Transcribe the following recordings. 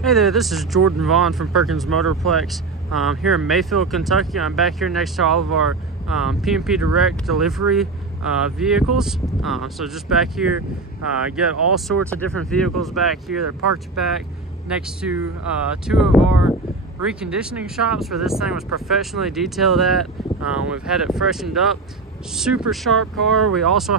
Hey there, this is Jordan Vaughn from Perkins Motorplex um, here in Mayfield, Kentucky. I'm back here next to all of our um, PMP Direct delivery uh, vehicles. Uh, so just back here, uh, get all sorts of different vehicles back here. They're parked back next to uh, two of our reconditioning shops where this thing was professionally detailed at. Um, we've had it freshened up super sharp car. We also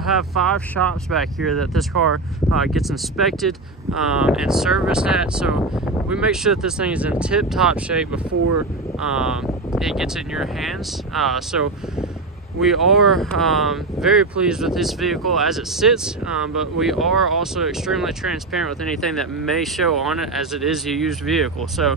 have five shops back here that this car uh, gets inspected um, and serviced at. So we make sure that this thing is in tip-top shape before um, it gets in your hands. Uh, so we are um, very pleased with this vehicle as it sits, um, but we are also extremely transparent with anything that may show on it as it is a used vehicle. So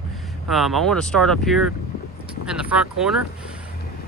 um, I want to start up here in the front corner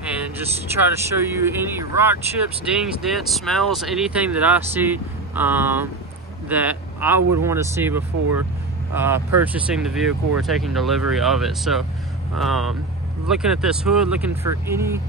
and just try to show you any rock chips, dings, dents, smells, anything that I see um, that I would want to see before uh, purchasing the vehicle or taking delivery of it. So um, looking at this hood, looking for any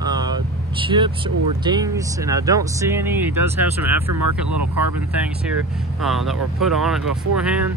uh, chips or dings, and I don't see any. It does have some aftermarket little carbon things here uh, that were put on it beforehand.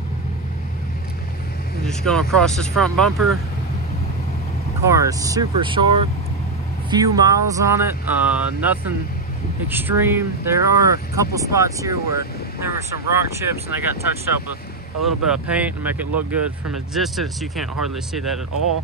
And just going across this front bumper. Car is super short few miles on it, uh, nothing extreme. There are a couple spots here where there were some rock chips and they got touched up with a little bit of paint to make it look good from a distance. You can't hardly see that at all.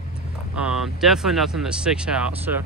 Um, definitely nothing that sticks out. So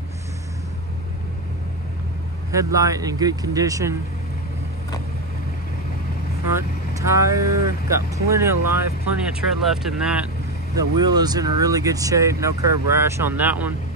headlight in good condition. Front tire, got plenty of life, plenty of tread left in that. The wheel is in a really good shape, no curb rash on that one.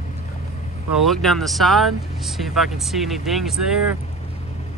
I'll look down the side, see if I can see any dings there.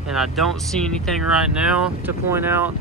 And I don't see anything right now to point out.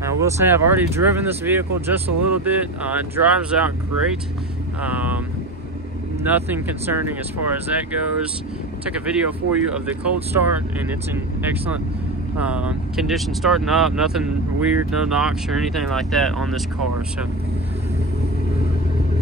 I will say I've already driven this vehicle just a little bit. Uh, it drives out great. Um, nothing concerning as far as that goes. Took a video for you of the cold start and it's in excellent um, condition starting up. Nothing weird, no knocks or anything like that on this car. So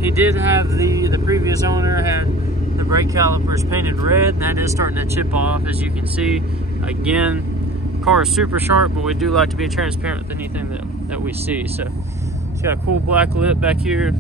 he did have the, the previous owner had the brake calipers painted red, and that is starting to chip off, as you can see. Again, car is super sharp, but we do like to be transparent with anything that, that we see. So it's got a cool black lip back here.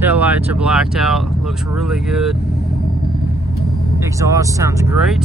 Tail lights are blacked out, looks really good. Exhaust sounds great.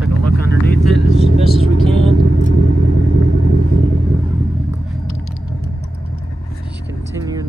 Take a look underneath it as best as we can.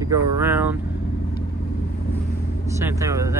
go around. Same thing with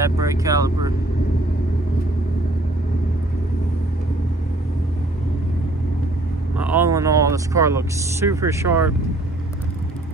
All in all, this car looks super sharp.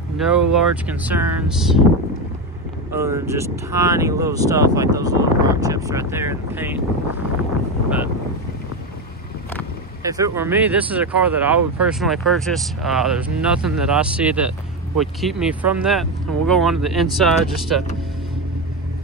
No large concerns other than just tiny little stuff like those little rock chips right there in the paint. But if it were me, this is a car that I would personally purchase. Uh, there's nothing that I see that would keep me from that. And we'll go on to the inside just to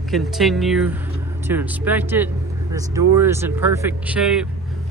continue to inspect it. This door is in perfect shape.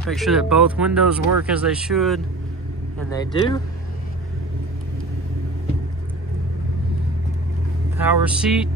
Make sure that both windows work as they should, and they do. Power seat,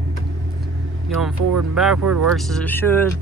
going forward and backward, works as it should.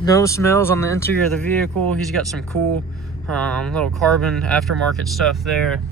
No smells on the interior of the vehicle. He's got some cool um, little carbon aftermarket stuff there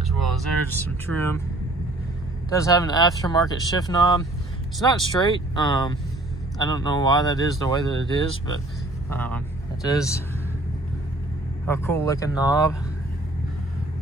As well as there, just some trim. does have an aftermarket shift knob. It's not straight. Um, I don't know why that is the way that it is, but um, it is a cool looking knob.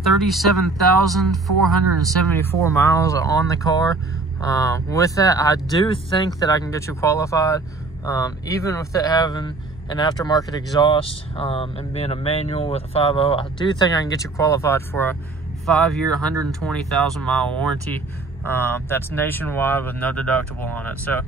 37,474 miles on the car. Um, with that, I do think that I can get you qualified, um, even with it having an aftermarket exhaust um, and being a manual with a 5.0. I do think I can get you qualified for a five year, 120,000 mile warranty. Um, that's nationwide with no deductible on it. So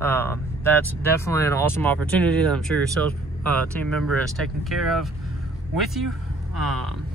um, that's definitely an awesome opportunity that I'm sure your sales uh, team member has taken care of with you. Um,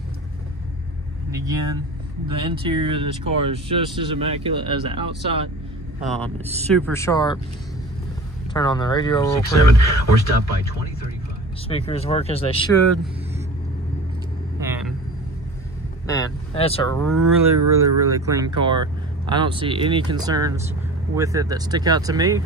and again, the interior of this car is just as immaculate as the outside. Um, it's super sharp. Turn on the radio real quick. Seven, or stop by 2035. Speakers work as they should. And man, that's a really, really, really clean car. I don't see any concerns with it that stick out to me.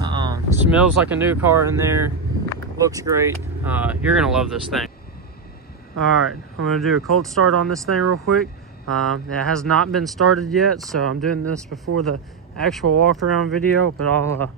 Um, smells like a new car in there. looks great. Uh, you're gonna love this thing. All right, I'm gonna do a cold start on this thing real quick. Um, it has not been started yet, so I'm doing this before the actual walk around video, but I'll uh,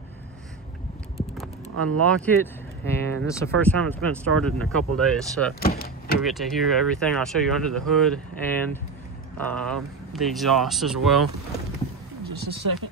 unlock it. And this is the first time it's been started in a couple days, so you'll get to hear everything. I'll show you under the hood and um, the exhaust as well. Just a second.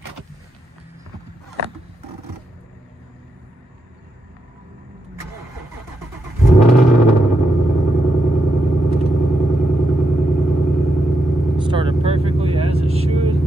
Started perfectly as it should.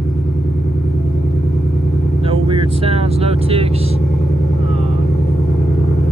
No weird sounds, no ticks, uh,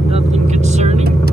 nothing concerning.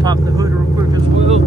Pop the hood real quick as well.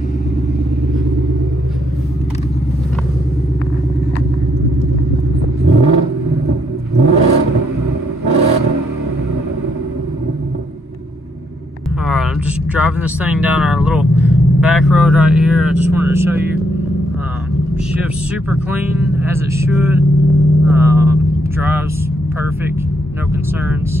All right, I'm just driving this thing down our little back road right here. I just wanted to show you. Um, shifts super clean as it should. Um, drives perfect, no concerns.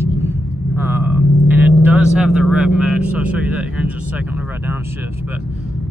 Um, and it does have the rev match, so I'll show you that here in just a second whenever I downshift. But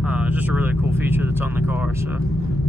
uh, just a really cool feature that's on the car, so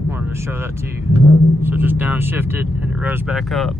wanted to show that to you. So just downshifted and it revs back up.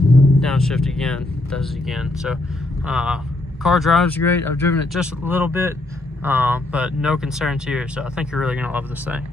Downshift again, does it again. So uh, car drives great. I've driven it just a little bit, uh, but no concerns here. So I think you're really gonna love this thing.